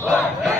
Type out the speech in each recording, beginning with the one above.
One,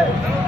আগামী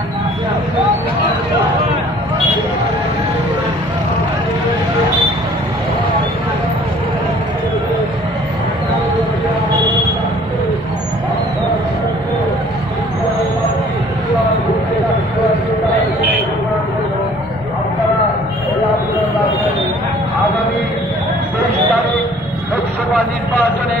লোকসভা নির্বাচনে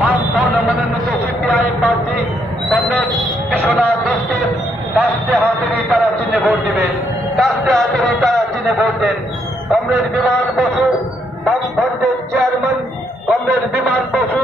মানধন মনোনীত সিপিআই প্রার্থী কংগ্রেস বিশ্বনাথ দোষকে কাস্তে হাতেরই তারা চিহ্নে ভোট দিবেন। কাস্তে হাতেরই তারা চিহ্নে ভোট দেন। কংগ্রেস বিমান বসু বামফ্রন্টের চেয়ারম্যান কংগ্রেস বিমান বসু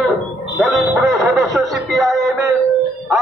দলিত পুরো সদস্য সিপিআইএম এর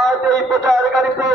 আজ এই প্রচার গাড়িতে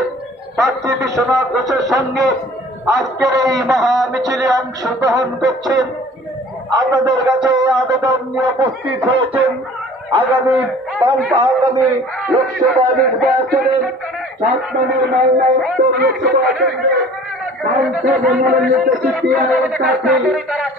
প্রার্থী বিশ্বনাথ ঘোষের সঙ্গে আজকের এই মহা মিছিলে অংশগ্রহণ করছেন আপনাদের কাছে আবেদন নিয়ে উপস্থিত হয়েছেন। আগামী আগামী লোকসভা নির্বাচনের সাত নম্বর মালদা উত্তর লোকসভা কেন্দ্রে সাংসদ মনোনীত সিপিআই প্রার্থী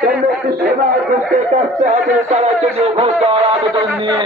কংগ্রেস কৃষ্ণনাথ ঘোষের কাছে হাতে তারা জন্য ভোট দেওয়ার আবেদন নিয়ে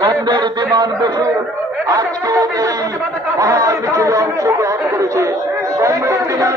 কংগ্রেস বিমান বসু আজকে এই মহা মিছিলে অংশগ্রহণ করেছে। বিমান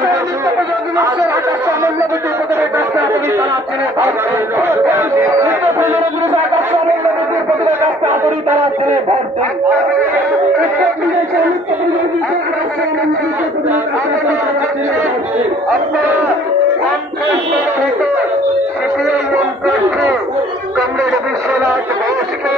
কংগ্রেস বিশ্বনাথ ঘোষকে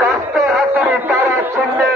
কাস্তে হাতে তারা চিহ্নে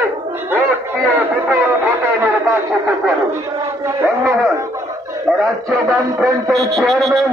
ভোট দিয়ে বিপুল ভোটে নির্বাচিত করুন ধন্যবাদ রাজ্য বামফ্রন্টের চেয়ারম্যান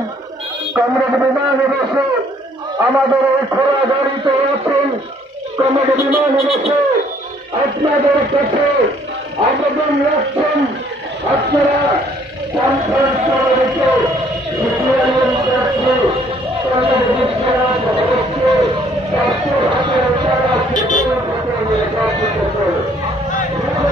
কংগ্রেস বিমানে বসে আমাদের এই খোলা গাড়িতে আছেন কংগ্রেস বিমানে বসে আপনাদের কাছে আবেদন রাখছেন আপনারা বামফ্রন্ট